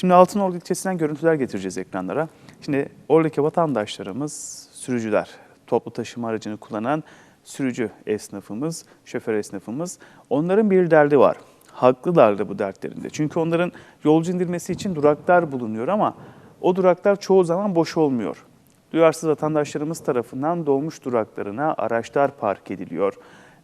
Şimdi Altınordu ilçesinden görüntüler getireceğiz ekranlara. Şimdi oradaki vatandaşlarımız, sürücüler, toplu taşıma aracını kullanan sürücü esnafımız, şoför esnafımız onların bir derdi var. Haklılar da bu dertlerinde. Çünkü onların yolcu indirmesi için duraklar bulunuyor ama o duraklar çoğu zaman boş olmuyor. Duyarsız vatandaşlarımız tarafından dolmuş duraklarına araçlar park ediliyor.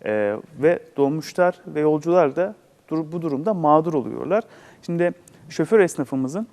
Ee, ve dolmuşlar ve yolcular da bu durumda mağdur oluyorlar. Şimdi şoför esnafımızın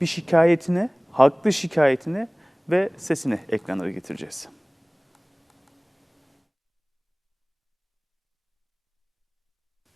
bir şikayetini, haklı şikayetini ve sesini ekranlara getireceğiz.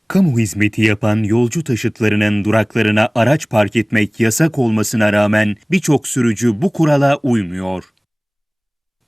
Kamu hizmeti yapan yolcu taşıtlarının duraklarına araç park etmek yasak olmasına rağmen birçok sürücü bu kurala uymuyor.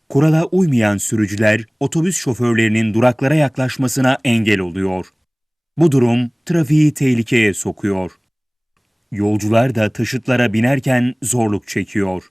Kurala uymayan sürücüler otobüs şoförlerinin duraklara yaklaşmasına engel oluyor. Bu durum trafiği tehlikeye sokuyor. Yolcular da taşıtlara binerken zorluk çekiyor.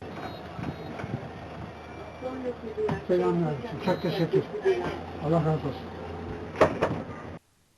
Selamünaleyküm. Çok teşekkür. Allah razı olsun.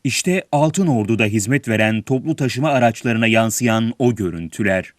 İşte Altınordu'da hizmet veren toplu taşıma araçlarına yansıyan o görüntüler.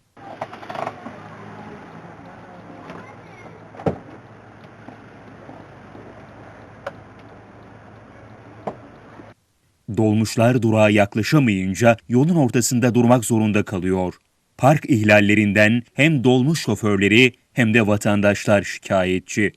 Dolmuşlar durağa yaklaşamayınca yolun ortasında durmak zorunda kalıyor. Park ihlallerinden hem dolmuş şoförleri hem de vatandaşlar şikayetçi.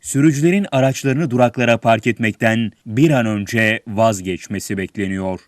Sürücülerin araçlarını duraklara park etmekten bir an önce vazgeçmesi bekleniyor.